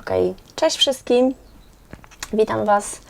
Ok, cześć wszystkim. Witam Was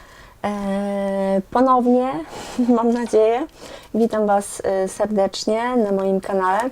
e, ponownie, mam nadzieję. Witam Was e, serdecznie na moim kanale.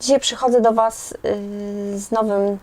Dzisiaj przychodzę do Was e, z nowym,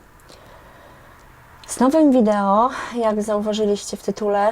z nowym wideo. Jak zauważyliście w tytule,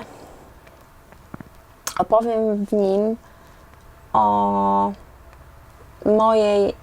opowiem w nim o mojej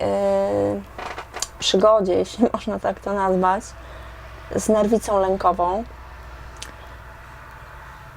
przygodzie, jeśli można tak to nazwać, z nerwicą lękową.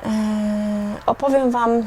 Yy, opowiem Wam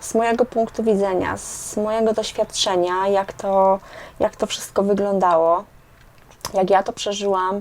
z mojego punktu widzenia, z mojego doświadczenia, jak to, jak to wszystko wyglądało, jak ja to przeżyłam.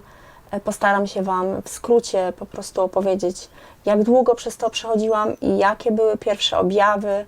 Yy, Postaram się Wam w skrócie po prostu opowiedzieć, jak długo przez to przechodziłam i jakie były pierwsze objawy,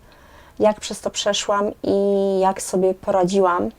jak przez to przeszłam i jak sobie poradziłam yy,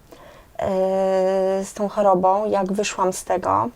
z tą chorobą, jak wyszłam z tego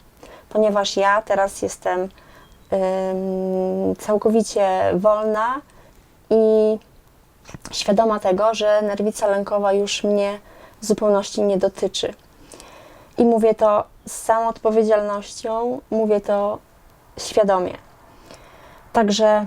ponieważ ja teraz jestem całkowicie wolna i świadoma tego, że nerwica lękowa już mnie w zupełności nie dotyczy. I mówię to z całą odpowiedzialnością, mówię to świadomie. Także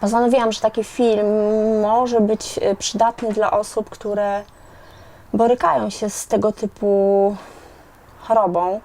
postanowiłam, że taki film może być y, przydatny dla osób, które borykają się z tego typu chorobą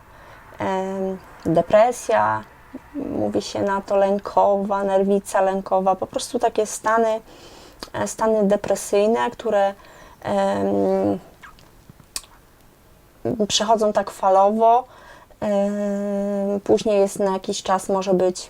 depresja, mówi się na to lękowa, nerwica lękowa, po prostu takie stany, e, stany depresyjne, które przechodzą tak falowo. Później jest na jakiś czas może być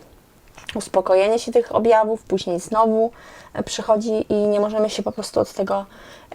uspokojenie się tych objawów, później znowu e, przychodzi i nie możemy się po prostu od tego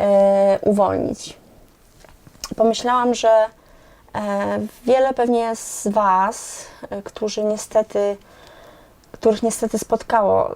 e, uwolnić. Pomyślałam, że Wiele pewnie z Was, e, którzy niestety, których niestety spotkało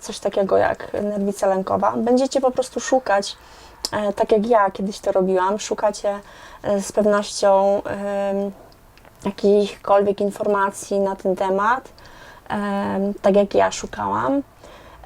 coś takiego jak nerwica lękowa, będziecie po prostu szukać, e, tak jak ja kiedyś to robiłam, szukacie e, z pewnością jakichkolwiek informacji na ten temat, em, tak jak ja szukałam.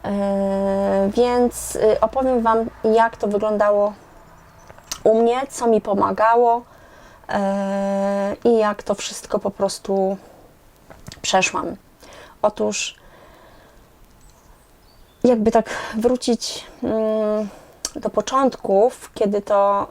E, Więc opowiem Wam, jak to wyglądało u mnie, co mi pomagało e, i jak to wszystko po prostu przeszłam. Otóż, jakby tak wrócić mm, do początków, kiedy to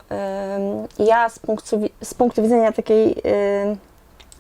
ym, ja z punktu, z punktu widzenia takiej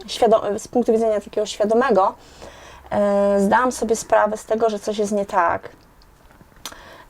świado- z punktu widzenia takiego świadomego e, zdałam sobie sprawę z tego, że coś jest nie tak.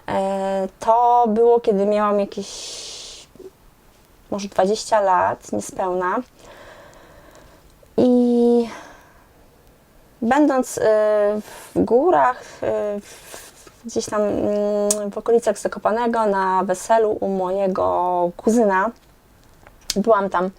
E, To było, kiedy miałam jakieś może 20 lat, niespełna. I będąc y, w górach, y, gdzieś tam mm, w okolicach Zakopanego na weselu u mojego kuzyna, byłam tam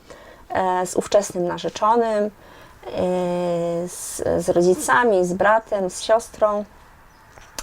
e, z ówczesnym narzeczonym, y, z, z rodzicami, z bratem, z siostrą.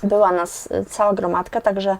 Była nas cała gromadka, także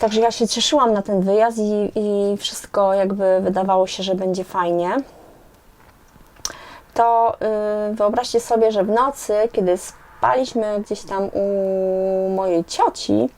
Także ja się cieszyłam na ten wyjazd i, i wszystko jakby wydawało się, że będzie fajnie. To y, wyobraźcie sobie, że w nocy, kiedy spaliśmy gdzieś tam u mojej cioci,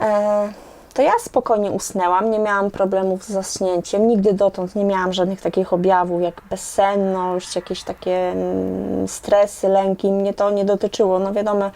e, to ja spokojnie usnęłam, nie miałam problemów z zaśnięciem. Nigdy dotąd nie miałam żadnych takich objawów jak bezsenność, jakieś takie mm, stresy, lęki. Mnie to nie dotyczyło. No wiadomo,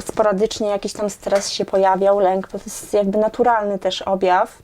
sporadycznie jakiś tam stres się pojawiał, lęk, to jest jakby naturalny też objaw.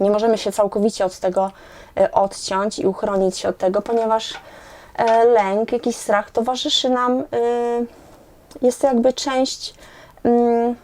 Nie możemy się całkowicie od tego e, odciąć i uchronić się od tego, ponieważ e, lęk, jakiś strach towarzyszy nam. e, Jest to jakby część, mm,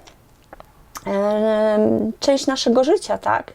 część naszego życia, tak?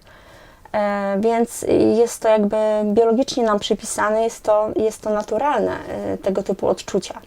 Więc jest to jakby biologicznie nam przypisane, jest to, jest to naturalne, tego typu odczucia.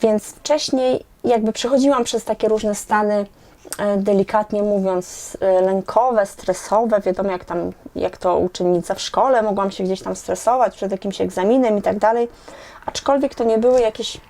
Więc wcześniej jakby przechodziłam przez takie różne stany, e, delikatnie mówiąc, e, lękowe, stresowe, wiadomo jak tam, jak to uczennica w szkole, mogłam się gdzieś tam stresować przed jakimś egzaminem i tak dalej, aczkolwiek to nie były jakieś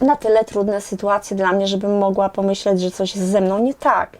na tyle trudne sytuacje dla mnie, żebym mogła pomyśleć, że coś jest ze mną nie tak.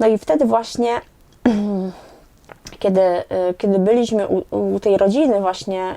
No i wtedy właśnie, kiedy, e, kiedy byliśmy u, u tej rodziny właśnie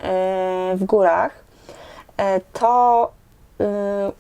w górach, to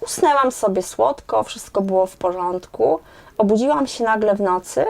usnęłam sobie słodko, wszystko było w porządku. Obudziłam się nagle w nocy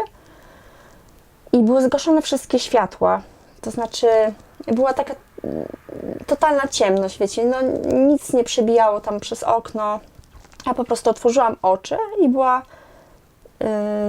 i były zgaszone wszystkie światła. To znaczy, była taka totalna ciemność, wiecie, no nic nie przebijało tam przez okno. Ja po prostu otworzyłam oczy i była,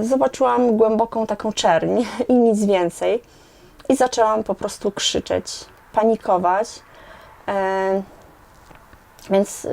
y, zobaczyłam głęboką taką czerń i nic więcej. I zaczęłam po prostu krzyczeć, panikować. E, więc y,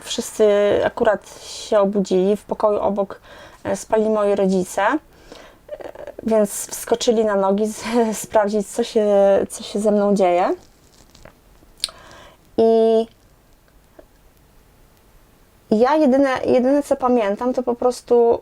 wszyscy akurat się obudzili. W pokoju obok e, spali moi rodzice, e, więc wskoczyli na nogi z, sprawdzić, co się, co się ze mną dzieje. I ja jedyne, jedyne co pamiętam, to po prostu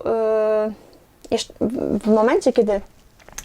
w- w momencie, kiedy,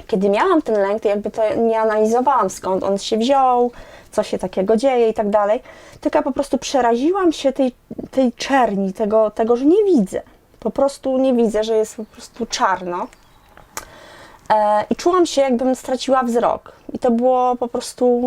kiedy miałam ten lęk, to jakby to nie analizowałam skąd on się wziął, co się takiego dzieje i tak dalej, tylko ja po prostu przeraziłam się tej, tej czerni, tego, tego, że nie widzę. Po prostu nie widzę, że jest po prostu czarno. E, I czułam się, jakbym straciła wzrok. I to było po prostu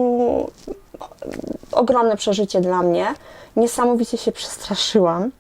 ogromne przeżycie dla mnie. Niesamowicie się przestraszyłam.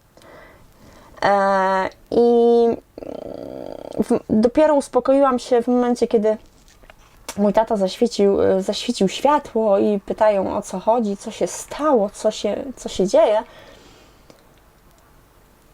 E, I w, dopiero uspokoiłam się w momencie, kiedy mój tata zaświecił, e, zaświecił światło i pytają o co chodzi, co się stało, co się, co się dzieje.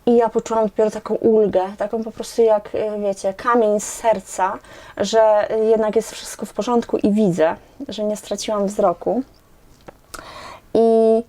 I ja poczułam dopiero taką ulgę, taką po prostu jak, e, wiecie, kamień z serca, że jednak jest wszystko w porządku i widzę, że nie straciłam wzroku. I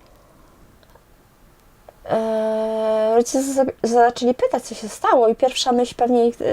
e, rodzice za- zaczęli pytać, co się stało, i pierwsza myśl pewnie ich, e,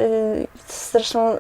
zresztą e,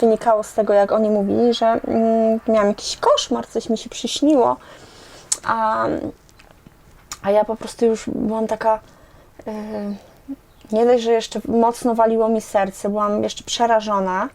wynikało z tego, jak oni mówili, że mm, miałam jakiś koszmar, coś mi się przyśniło, a, a ja po prostu już byłam taka. e, nie dość, że jeszcze mocno waliło mi serce, byłam jeszcze przerażona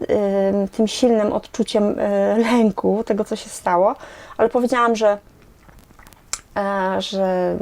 ym, tym silnym odczuciem y, lęku, tego co się stało, ale powiedziałam, że, że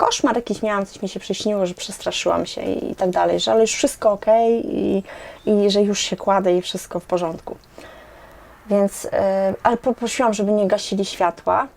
koszmar jakiś miałam, coś mi się przyśniło, że przestraszyłam się i, i tak dalej, że ale już wszystko ok i, i że już się kładę i wszystko w porządku. Więc, y, ale poprosiłam, żeby nie gasili światła,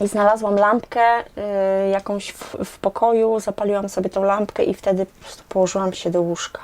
i znalazłam lampkę y, jakąś w, w pokoju, zapaliłam sobie tą lampkę i wtedy po prostu położyłam się do łóżka.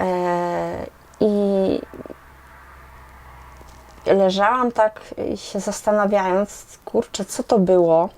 E, I leżałam tak się zastanawiając, kurczę, co to było?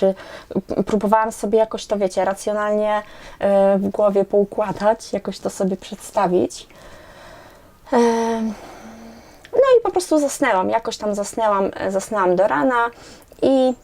Czy próbowałam sobie jakoś to, wiecie, racjonalnie y, w głowie poukładać, jakoś to sobie przedstawić. E, no i po prostu zasnęłam, jakoś tam zasnęłam, e, zasnęłam do rana i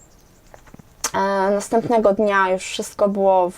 e, następnego dnia już wszystko było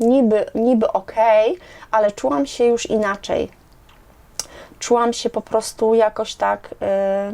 niby, niby ok, ale czułam się już inaczej. Czułam się po prostu jakoś tak. E,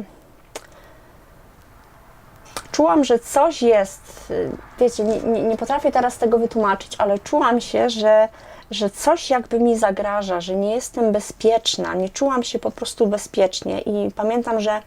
czułam, że coś jest. e, Wiecie, nie, nie, nie potrafię teraz tego wytłumaczyć, ale czułam się, że że coś jakby mi zagraża, że nie jestem bezpieczna, nie czułam się po prostu bezpiecznie i pamiętam, że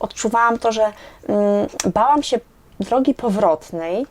odczuwałam to, że mm, bałam się drogi powrotnej,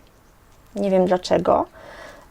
nie wiem dlaczego,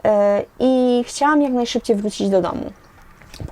yy, i chciałam jak najszybciej wrócić do domu.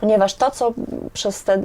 Ponieważ to, co przez te y,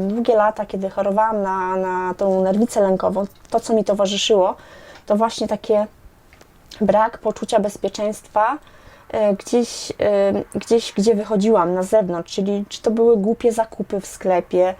długie lata, kiedy chorowałam na, na tą nerwicę lękową, to, co mi towarzyszyło, to właśnie takie brak poczucia bezpieczeństwa, e, gdzieś, e, gdzieś, gdzie wychodziłam na zewnątrz, czyli czy to były głupie zakupy w sklepie,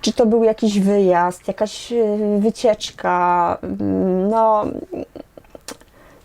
czy to był jakiś wyjazd, jakaś e, wycieczka, mm, no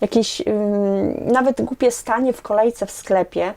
jakieś mm, nawet głupie stanie w kolejce w sklepie,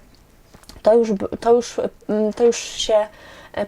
to już, to już, mm, to już się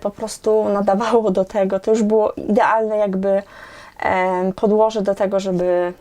po prostu nadawało do tego, to już było idealne jakby podłoże do tego, żeby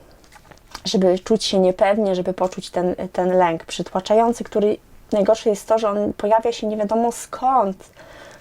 żeby czuć się niepewnie, żeby poczuć ten, ten lęk przytłaczający, który najgorsze jest to, że on pojawia się nie wiadomo skąd.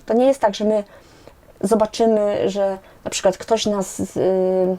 To nie jest tak, że my zobaczymy, że na przykład ktoś nas, yy,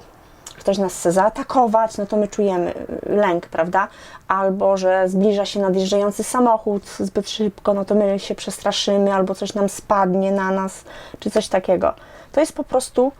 ktoś nas chce zaatakować, no to my czujemy yy, lęk, prawda? Albo że zbliża się nadjeżdżający samochód zbyt szybko, no to my się przestraszymy, albo coś nam spadnie na nas, czy coś takiego. To jest po prostu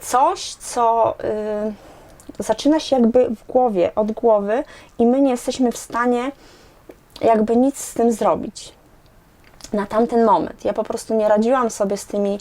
coś, co y, zaczyna się jakby w głowie, od głowy i my nie jesteśmy w stanie jakby nic z tym zrobić. Na tamten moment. Ja po prostu nie radziłam sobie z tymi,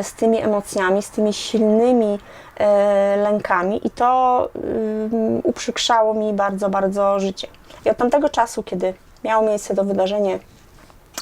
y, z tymi emocjami, z tymi silnymi y, lękami i to uprzykrzało mi bardzo, bardzo życie. I od tamtego czasu, kiedy miało miejsce to wydarzenie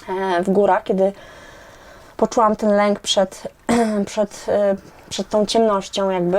e, w górach, kiedy poczułam ten lęk przed, przed, e, przed tą ciemnością jakby,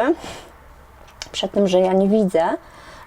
przed tym, że ja nie widzę,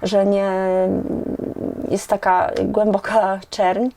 że nie jest taka głęboka czerń,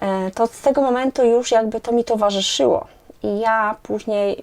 e, to z tego momentu już jakby to mi towarzyszyło. I ja później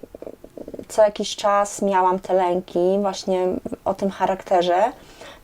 co jakiś czas miałam te lęki właśnie o tym charakterze.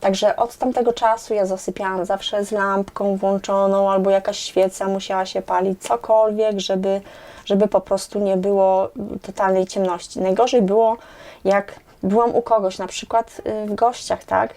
Także od tamtego czasu ja zasypiałam zawsze z lampką włączoną albo jakaś świeca musiała się palić, cokolwiek, żeby, żeby po prostu nie było totalnej ciemności. Najgorzej było, jak byłam u kogoś, na przykład y, w gościach, tak?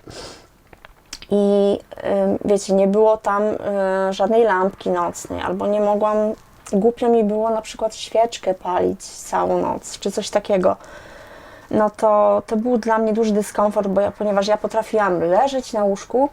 I y, wiecie, nie było tam y, żadnej lampki nocnej, albo nie mogłam, głupio mi było na przykład świeczkę palić całą noc, czy coś takiego. No to, to był dla mnie duży dyskomfort, bo ja, ponieważ ja potrafiłam leżeć na łóżku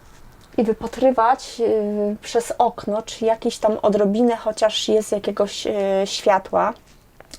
i wypatrywać y, przez okno, czy jakieś tam odrobinę chociaż jest jakiegoś y, światła,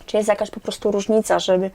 czy jest jakaś po prostu różnica, żeby,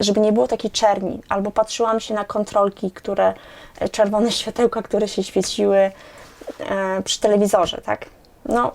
żeby nie było takiej czerni. Albo patrzyłam się na kontrolki, które, e, czerwone światełka, które się świeciły przy telewizorze, tak? No,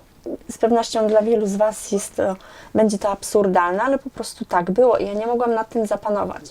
z pewnością dla wielu z Was jest to, będzie to absurdalne, ale po prostu tak było i ja nie mogłam nad tym zapanować.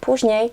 Później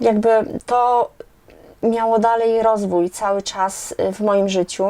jakby to miało dalej rozwój cały czas y, w moim życiu.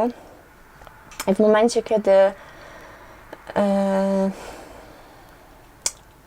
W momencie, kiedy e,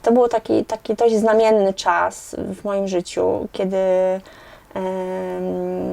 to był taki, taki dość znamienny czas w moim życiu, kiedy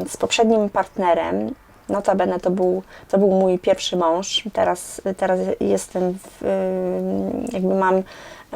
z poprzednim partnerem, notabene to był, to był mój pierwszy mąż, teraz, teraz jestem, w, em, jakby mam,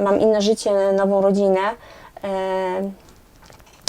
mam inne życie, nową rodzinę, em,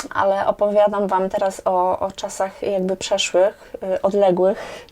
ale opowiadam Wam teraz o, o czasach jakby przeszłych, y, odległych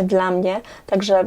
y, dla mnie. Także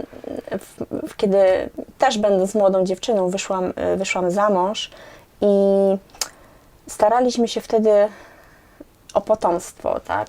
w, w, kiedy też będąc młodą dziewczyną wyszłam, y, wyszłam za mąż i staraliśmy się wtedy o potomstwo, tak?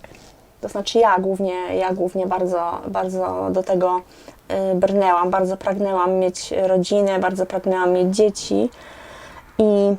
To znaczy ja głównie, ja głównie bardzo, bardzo do tego brnęłam, bardzo pragnęłam mieć rodzinę, bardzo pragnęłam mieć dzieci i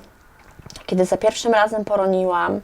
kiedy za pierwszym razem poroniłam,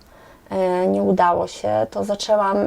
e, nie udało się, to zaczęłam,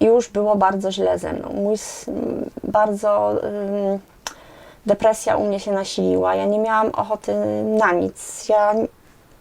już było bardzo źle ze mną. Mój, bardzo depresja u mnie się nasiliła. Ja nie miałam ochoty na nic. Ja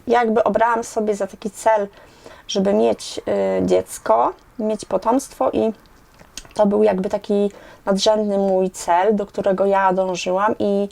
jakby obrałam sobie za taki cel, żeby mieć y, dziecko, mieć potomstwo i to był jakby taki nadrzędny mój cel, do którego ja dążyłam i,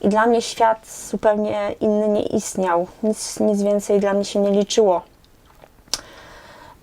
i dla mnie świat zupełnie inny nie istniał. Nic, nic więcej dla mnie się nie liczyło.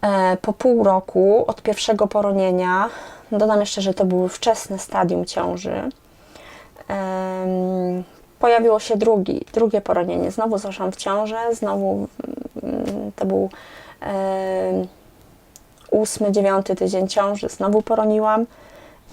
E, Po pół roku od pierwszego poronienia, dodam jeszcze, że to było wczesne stadium ciąży, pojawiło się drugi, drugie poronienie. Znowu zaszłam w ciążę, znowu mm, to był ósmy, dziewiąty tydzień ciąży, znowu poroniłam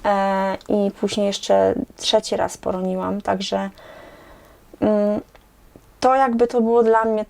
e, i później jeszcze trzeci raz poroniłam, także mm, to jakby to było dla mnie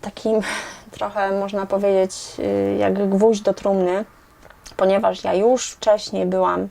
takim trochę można powiedzieć y, jak gwóźdź do trumny, ponieważ ja już wcześniej byłam,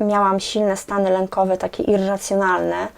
miałam silne stany lękowe, takie irracjonalne,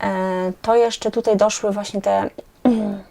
e, to jeszcze tutaj doszły właśnie te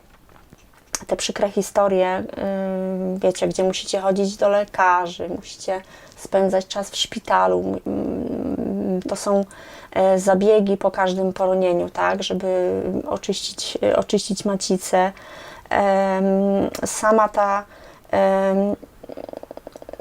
te przykre historie, wiecie, gdzie musicie chodzić do lekarzy, musicie spędzać czas w szpitalu. To są e, zabiegi po każdym poronieniu, tak, żeby oczyścić, oczyścić macicę. Sama ta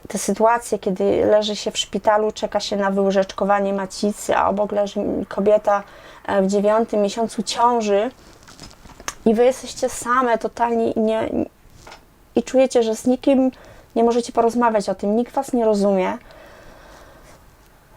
te sytuacje, kiedy leży się w szpitalu, czeka się na wyłyżeczkowanie macicy, a obok leży kobieta e, w dziewiątym miesiącu ciąży, i wy jesteście same totalnie i nie, i czujecie, że z nikim nie możecie porozmawiać o tym, nikt was nie rozumie.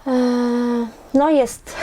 Eee, No jest,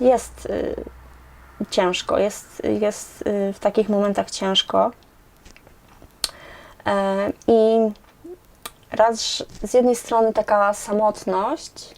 jest y, ciężko, jest, jest y, w takich momentach ciężko. Eee, I raz z jednej strony taka samotność,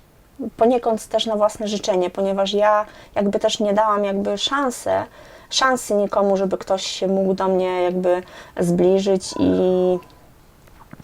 poniekąd też na własne życzenie, ponieważ ja jakby też nie dałam jakby szansę, szansy nikomu, żeby ktoś się mógł do mnie jakby zbliżyć i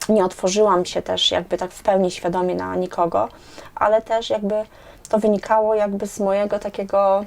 nie otworzyłam się też jakby tak w pełni świadomie na nikogo, ale też jakby to wynikało jakby z mojego takiego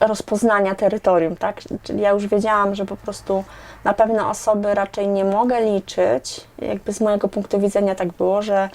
rozpoznania terytorium, tak? Czyli ja już wiedziałam, że po prostu na pewne osoby raczej nie mogę liczyć. Jakby z mojego punktu widzenia tak było, że,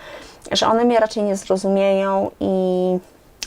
że one mnie raczej nie zrozumieją i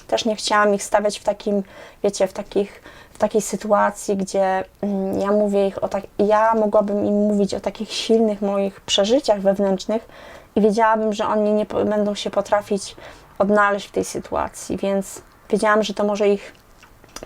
też nie chciałam ich stawiać w takim, wiecie, w takich w takiej sytuacji, gdzie mm, ja mówię ich o tak, ja mogłabym im mówić o takich silnych moich przeżyciach wewnętrznych i wiedziałabym, że oni nie będą się potrafić odnaleźć w tej sytuacji, więc wiedziałam, że to może ich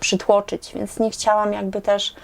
przytłoczyć, więc nie chciałam jakby też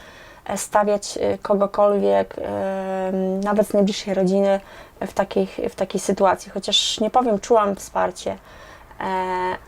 e, stawiać e, kogokolwiek, e, nawet z najbliższej rodziny w takiej, w takiej sytuacji, chociaż nie powiem, czułam wsparcie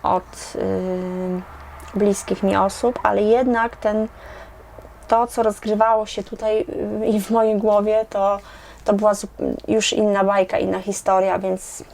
od y, bliskich mi osób, ale jednak ten, to, co rozgrywało się tutaj y, i w mojej głowie, to, to była już inna bajka, inna historia, więc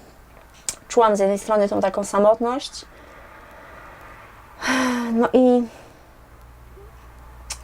czułam z jednej strony tą taką samotność, no i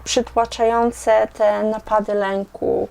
przytłaczające te napady lęku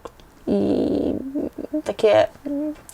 i takie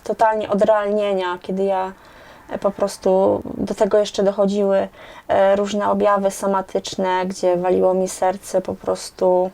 totalnie odrealnienia, kiedy ja po prostu do tego jeszcze dochodziły e, różne objawy somatyczne, gdzie waliło mi serce po prostu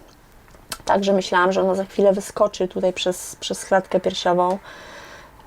tak, że myślałam, że ono za chwilę wyskoczy tutaj przez, przez klatkę piersiową.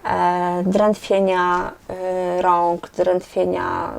E, drętwienia e, rąk, drętwienia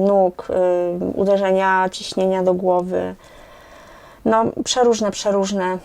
nóg, uderzenia ciśnienia do głowy. No, przeróżne, przeróżne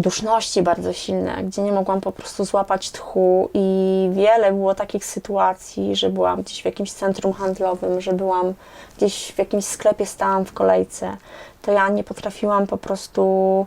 duszności bardzo silne, gdzie nie mogłam po prostu złapać tchu i wiele było takich sytuacji, że byłam gdzieś w jakimś centrum handlowym, że byłam gdzieś w jakimś sklepie, stałam w kolejce, to ja nie potrafiłam po prostu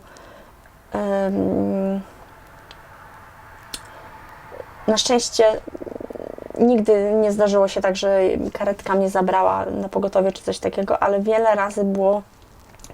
em, na szczęście nigdy nie zdarzyło się tak, że karetka mnie zabrała na pogotowie czy coś takiego, ale wiele razy było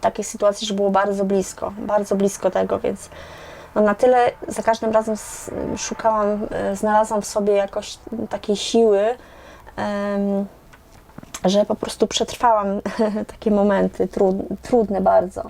takiej sytuacji, że było bardzo blisko, bardzo blisko tego, więc no na tyle za każdym razem szukałam, e, znalazłam w sobie jakoś takiej siły, że po prostu przetrwałam takie momenty trud, trudne bardzo.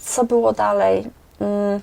Co było dalej? Mm.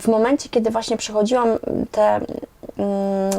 w momencie, kiedy właśnie przechodziłam te,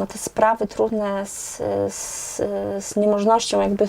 te sprawy trudne z, z, z niemożnością jakby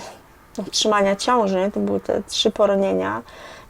utrzymania ciąży, to były te trzy poronienia,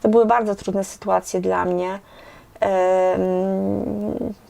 to były bardzo trudne sytuacje dla mnie.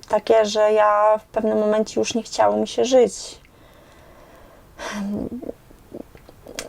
Takie, że ja w pewnym momencie już nie chciało mi się żyć.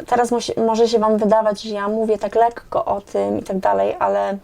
Teraz może się Wam wydawać, że ja mówię tak lekko o tym i tak dalej, ale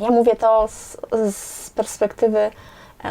ja mówię to z, z perspektywy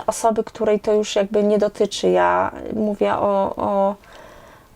osoby, której to już jakby nie dotyczy. Ja mówię o, o,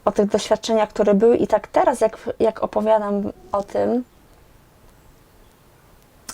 o tych doświadczeniach, które były i tak teraz, jak, jak opowiadam o tym,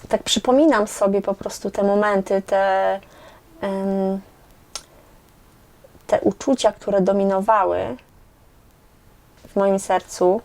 tak przypominam sobie po prostu te momenty, te, te uczucia, które dominowały w moim sercu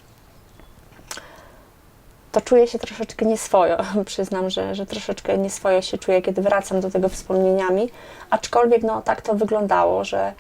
to czuję się troszeczkę nieswojo. Przyznam, że, że troszeczkę nieswojo się czuję, kiedy wracam do tego wspomnieniami, aczkolwiek no, tak to wyglądało, że,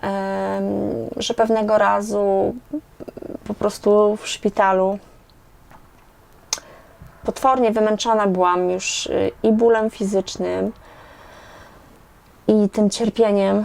em, że pewnego razu po prostu w szpitalu potwornie wymęczona byłam już y, i bólem fizycznym, i tym cierpieniem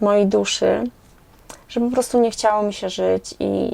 mojej duszy, że po prostu nie chciało mi się żyć i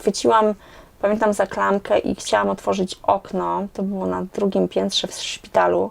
chwyciłam, pamiętam, za klamkę i chciałam otworzyć okno. To było na drugim piętrze w szpitalu.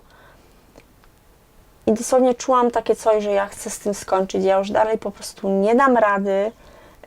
I dosłownie czułam takie coś, że ja chcę z tym skończyć. Ja już dalej po prostu nie dam rady.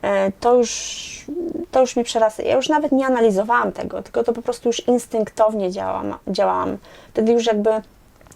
E, To już, to już mi przerasta. Ja już nawet nie analizowałam tego, tylko to po prostu już instynktownie działam, działałam. Wtedy już jakby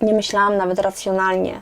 nie myślałam nawet racjonalnie.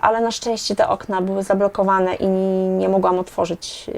Ale na szczęście te okna były zablokowane i nie mogłam otworzyć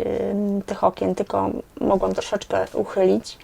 tych okien, tylko mogłam troszeczkę uchylić.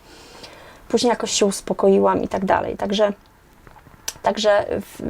Później jakoś się uspokoiłam i tak dalej. Także, także w,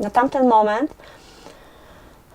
na tamten moment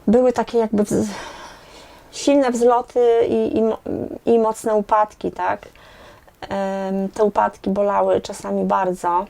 były takie jakby silne wzloty i, i, i mocne upadki, tak? Te upadki bolały czasami bardzo.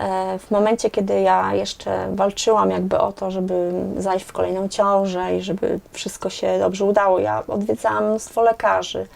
E, W momencie, kiedy ja jeszcze walczyłam jakby o to, żeby zajść w kolejną ciążę i żeby wszystko się dobrze udało, ja odwiedzałam mnóstwo lekarzy.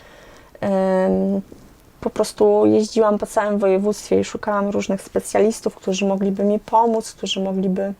Po prostu jeździłam po całym województwie i szukałam różnych specjalistów, którzy mogliby mi pomóc, którzy mogliby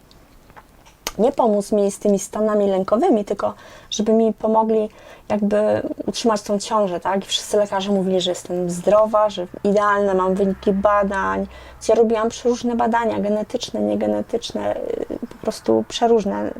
nie pomóc mi z tymi stanami lękowymi, tylko żeby mi pomogli jakby utrzymać tą ciążę, tak? I wszyscy lekarze mówili, że jestem zdrowa, że idealne, mam wyniki badań. Ja robiłam przeróżne badania, genetyczne, niegenetyczne, yy, po prostu przeróżne.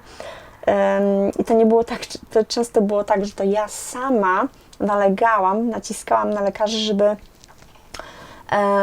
I to nie było tak, to często było tak, że to ja sama nalegałam, naciskałam na lekarzy, żeby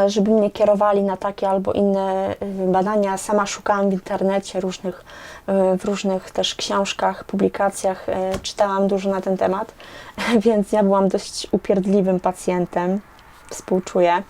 żeby mnie kierowali na takie albo inne y, badania. Sama szukałam w internecie różnych, y, w różnych też książkach, publikacjach, y, czytałam dużo na ten temat, więc ja byłam dość upierdliwym pacjentem, współczuję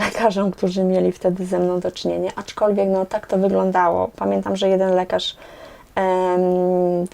lekarzom, którzy mieli wtedy ze mną do czynienia, aczkolwiek no tak to wyglądało. Pamiętam, że jeden lekarz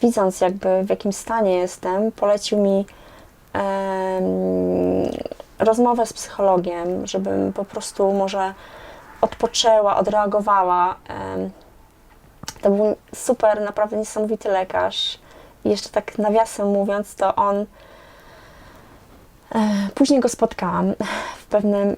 widząc jakby w jakim stanie jestem, polecił mi rozmowę z psychologiem, żebym po prostu może odpoczęła, odreagowała. To był super, naprawdę niesamowity lekarz. I jeszcze tak nawiasem mówiąc, to on e, później go spotkałam w, pewnym,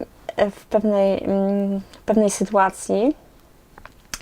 w pewnej, mm, pewnej sytuacji.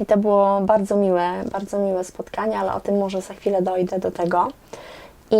I to było bardzo miłe, bardzo miłe spotkanie, ale o tym może za chwilę dojdę do tego. I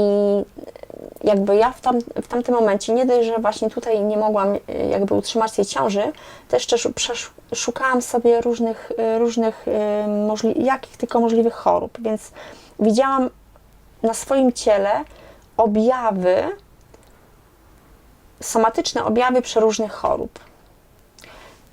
jakby ja w, tam, w tamtym momencie, nie dość, że właśnie tutaj nie mogłam y, jakby utrzymać tej ciąży, przesz- szukałam sobie różnych, y, różnych y, jakich tylko możliwych chorób, więc widziałam na swoim ciele objawy, somatyczne objawy przeróżnych chorób.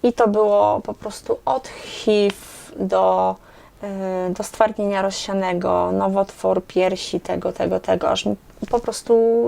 I to było po prostu od HIV do, do stwardnienia rozsianego, nowotwór piersi, tego, tego, tego, aż po prostu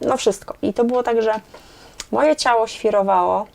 no wszystko. I to było tak, że moje ciało świrowało,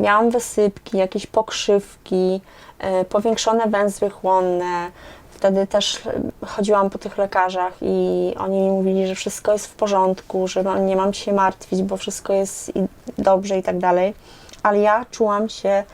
miałam wysypki, jakieś pokrzywki, e, powiększone węzły chłonne. Wtedy też chodziłam po tych lekarzach i oni mi mówili, że wszystko jest w porządku, że mam- nie mam się martwić, bo wszystko jest dobrze i tak dalej. Ale ja czułam się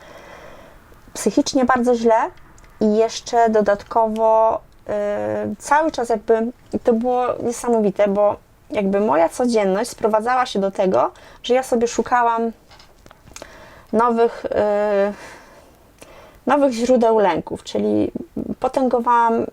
psychicznie bardzo źle i jeszcze dodatkowo e, cały czas jakby to było niesamowite, bo jakby moja codzienność sprowadzała się do tego, że ja sobie szukałam nowych, y, nowych źródeł lęków, czyli potęgowałam y,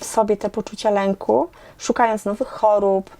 w sobie te poczucia lęku, szukając nowych chorób,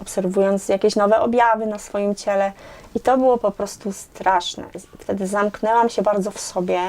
obserwując jakieś nowe objawy na swoim ciele i to było po prostu straszne. Wtedy zamknęłam się bardzo w sobie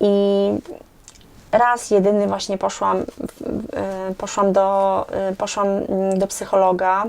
i raz jedyny właśnie poszłam, y, poszłam, do, y, poszłam do psychologa,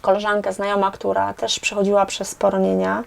koleżanka, znajoma, która też przechodziła przez poronienia,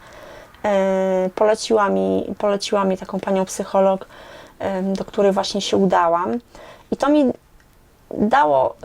e, poleciła mi, poleciła mi taką panią psycholog, em, do której właśnie się udałam. I to mi dało.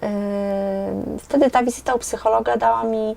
Em, wtedy ta wizyta u psychologa dała mi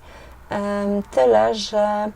tyle, że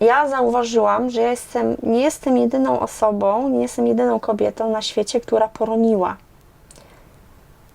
ja zauważyłam, że ja jestem, nie jestem jedyną osobą, nie jestem jedyną kobietą na świecie, która poroniła.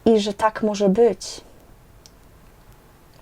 I że tak może być.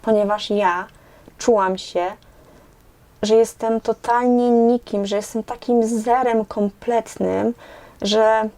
Ponieważ ja czułam się, że jestem totalnie nikim, że jestem takim zerem kompletnym, że,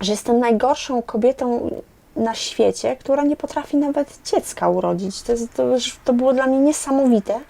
że jestem najgorszą kobietą na świecie, która nie potrafi nawet dziecka urodzić. To, jest, to, to było dla mnie niesamowite.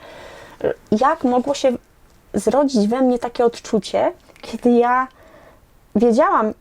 Jak mogło się zrodzić we mnie takie odczucie, kiedy ja wiedziałam,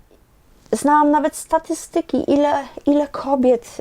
znałam nawet statystyki, ile, ile kobiet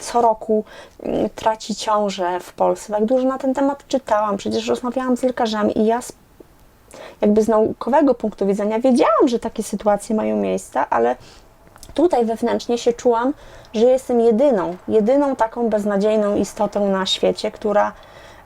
co roku traci ciążę w Polsce. Tak dużo na ten temat czytałam, przecież rozmawiałam z lekarzami i ja z, jakby z naukowego punktu widzenia wiedziałam, że takie sytuacje mają miejsce, ale tutaj wewnętrznie się czułam, że jestem jedyną, jedyną taką beznadziejną istotą na świecie, która,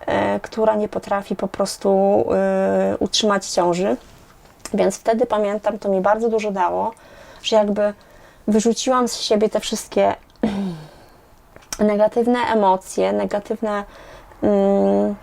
e, która nie potrafi po prostu e, utrzymać ciąży. Więc wtedy pamiętam, to mi bardzo dużo dało, że jakby wyrzuciłam z siebie te wszystkie negatywne emocje, negatywne mm,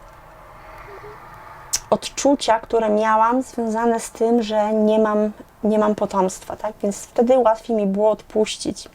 odczucia, które miałam związane z tym, że nie mam, nie mam potomstwa, tak? Więc wtedy łatwiej mi było odpuścić.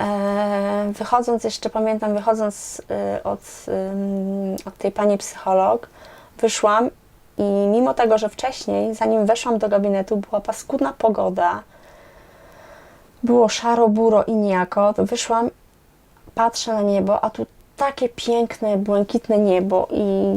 E, Wychodząc jeszcze, pamiętam, wychodząc y, od, od tej pani psycholog, wyszłam i mimo tego, że wcześniej, zanim weszłam do gabinetu, była paskudna pogoda, było szaro, buro i niejako, to wyszłam, patrzę na niebo, a tu takie piękne, błękitne niebo i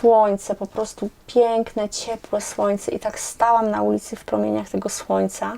słońce, po prostu piękne, ciepłe słońce. I tak stałam na ulicy w promieniach tego słońca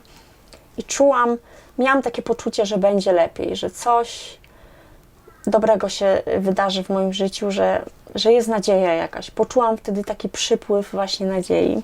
i czułam, miałam takie poczucie, że będzie lepiej, że coś dobrego się wydarzy w moim życiu, że, że jest nadzieja jakaś. Poczułam wtedy taki przypływ właśnie nadziei.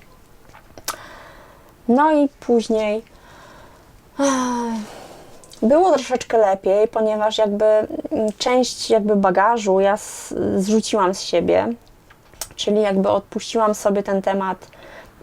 No i później było troszeczkę lepiej, ponieważ jakby część jakby bagażu ja zrzuciłam z siebie, czyli jakby odpuściłam sobie ten temat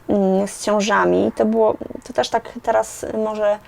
mm, z ciążami. To było, to też tak teraz może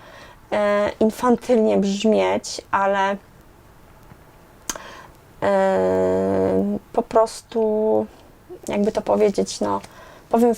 e, infantylnie brzmieć, ale e, po prostu jakby to powiedzieć, no powiem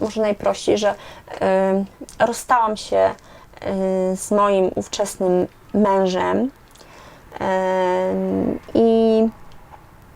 może najprościej, że e, rozstałam się z moim ówczesnym mężem y, i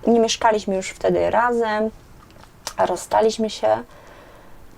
nie mieszkaliśmy już wtedy razem, rozstaliśmy się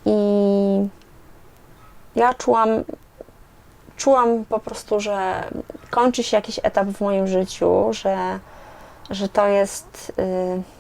i ja czułam, czułam po prostu, że kończy się jakiś etap w moim życiu, że, że to jest. Yy,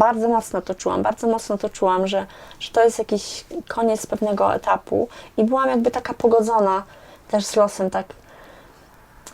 bardzo mocno to czułam, bardzo mocno to czułam, że, że to jest jakiś koniec pewnego etapu i byłam jakby taka pogodzona też z losem, tak.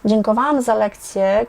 Dziękowałam za lekcję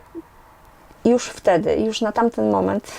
już wtedy, już na tamten moment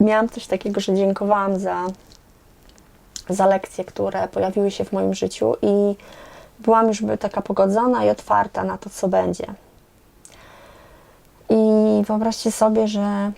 miałam coś takiego, że dziękowałam za, za lekcje, które pojawiły się w moim życiu i byłam już taka pogodzona i otwarta na to, co będzie. I wyobraźcie sobie, że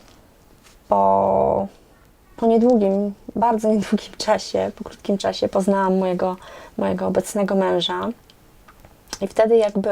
po, po niedługim, bardzo niedługim czasie, po krótkim czasie poznałam mojego, mojego obecnego męża. I wtedy jakby,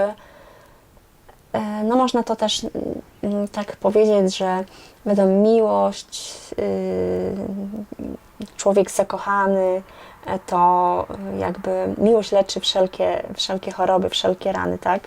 e, no można to też mm, tak powiedzieć, że wiadomo, miłość, y, człowiek zakochany, e, to jakby miłość leczy wszelkie, wszelkie choroby, wszelkie rany, tak?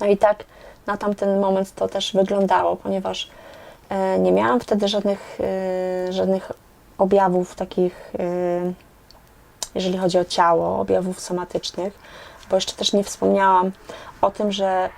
No i tak na tamten moment to też wyglądało, ponieważ nie miałam wtedy żadnych, e, żadnych objawów takich, e, jeżeli chodzi o ciało, objawów somatycznych, bo jeszcze też nie wspomniałam o tym, że,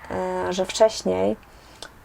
że wcześniej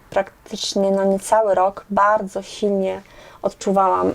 praktycznie no niecały rok bardzo silnie odczuwałam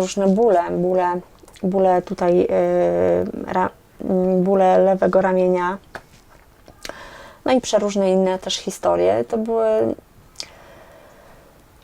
różne bóle, bóle, bóle tutaj, bóle lewego ramienia, no i przeróżne inne też historie. To były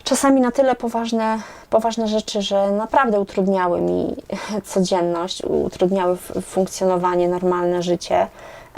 czasami na tyle poważne, poważne rzeczy, że naprawdę utrudniały mi codzienność, utrudniały funkcjonowanie, normalne życie.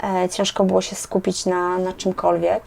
E, ciężko było się skupić na, na czymkolwiek.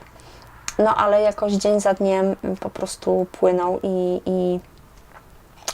No ale jakoś dzień za dniem po prostu płynął i, i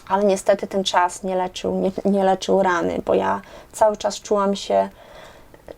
ale niestety ten czas nie leczył, nie, nie leczył rany, bo ja cały czas czułam się,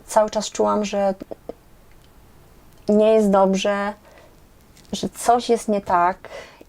cały czas czułam, że nie jest dobrze, że coś jest nie tak,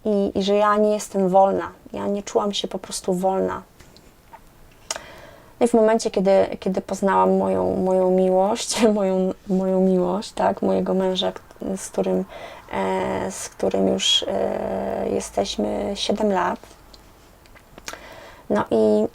i, i że ja nie jestem wolna. Ja nie czułam się po prostu wolna. No i w momencie, kiedy, kiedy poznałam moją, moją miłość, moją, moją miłość, tak, mojego męża, z którym, e, z którym już e, jesteśmy 7 lat. No i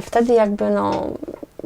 wtedy jakby no,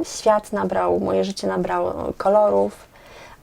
świat nabrał, moje życie nabrało kolorów,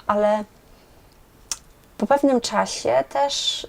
ale po pewnym czasie też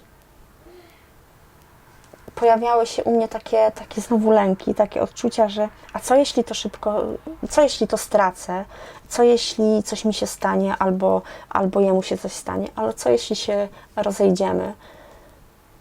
pojawiały się u mnie takie, takie znowu lęki, takie odczucia, że a co jeśli to szybko, co jeśli to stracę, co jeśli coś mi się stanie, albo, albo jemu się coś stanie, ale co jeśli się rozejdziemy.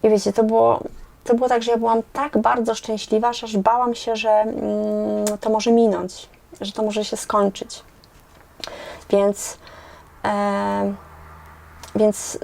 I wiecie, to było, to było tak, że ja byłam tak bardzo szczęśliwa, że aż bałam się, że mm, to może minąć, że to może się skończyć. Więc, e, więc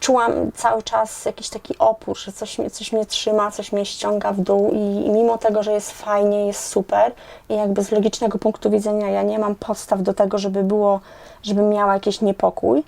czułam cały czas jakiś taki opór, że coś, coś mnie trzyma, coś mnie ściąga w dół i, i mimo tego, że jest fajnie, jest super i jakby z logicznego punktu widzenia ja nie mam podstaw do tego, żeby było, żebym miała jakiś niepokój,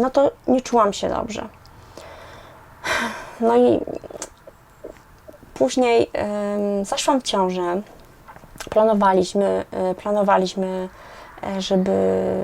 no to nie czułam się dobrze. No i później zaszłam w ciążę. Planowaliśmy, e, planowaliśmy E, żeby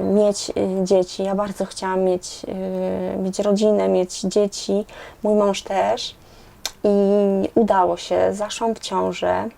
mieć e, dzieci. Ja bardzo chciałam mieć, e, mieć rodzinę, mieć dzieci, mój mąż też. I udało się, zaszłam w ciążę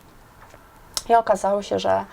i okazało się, że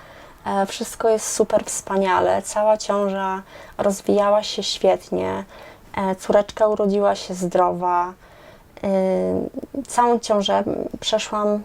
wszystko jest super wspaniale. Cała ciąża rozwijała się świetnie. E, Córeczka urodziła się zdrowa. Całą ciążę przeszłam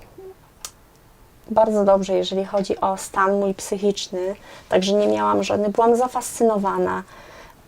bardzo dobrze, jeżeli chodzi o stan mój psychiczny, także nie miałam żadnych, byłam zafascynowana.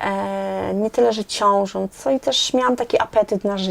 E, nie tyle, że ciążą, co i też miałam taki apetyt na życie.